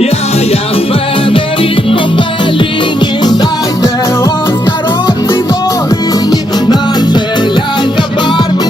Я, я Федеріко Пеліні, дайте Оскар цій богині, наче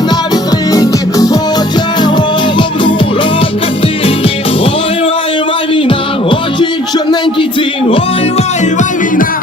на вітрині, хоче головну рокатині. Ой, вай, вай, війна, очі чорненькі ці, ой, вай, війна.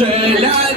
Angela